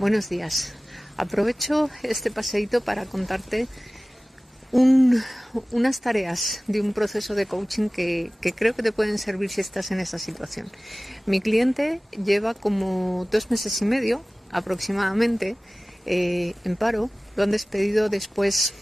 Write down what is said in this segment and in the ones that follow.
Buenos días. Aprovecho este paseíto para contarte un- unas tareas de un proceso de coaching que, creo que te pueden servir si estás en esa situación. Mi cliente lleva como dos meses y medio aproximadamente eh, en paro. Lo han despedido después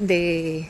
de,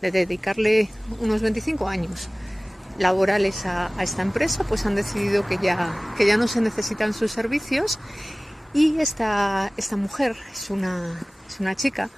de dedicarle unos 25 años laborales a, a, esta empresa, pues han decidido que ya, que ya no se necesitan sus servicios y esta, esta mujer es una, es una chica,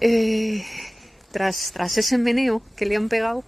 eh, tras, tras ese meneo que le han pegado,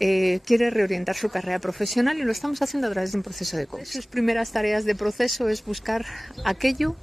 eh, quiere reorientar su carrera profesional y lo estamos haciendo a través de un proceso de coaching. Sus primeras tareas de proceso es buscar aquello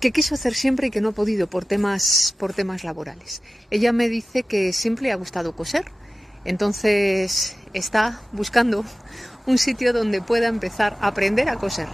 que quiso hacer siempre y que no ha podido por temas, por temas laborales. Ella me dice que siempre le ha gustado coser, entonces está buscando un sitio donde pueda empezar a aprender a coser,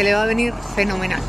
que le va a venir fenomenal.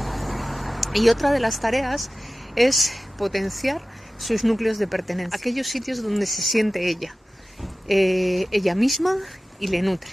Y otra de las tareas es potenciar sus núcleos de pertenencia, aquellos sitios donde se siente ella, eh, ella misma y le nutre.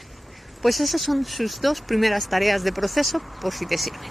Pues esas son sus dos primeras tareas de proceso por si te sirven.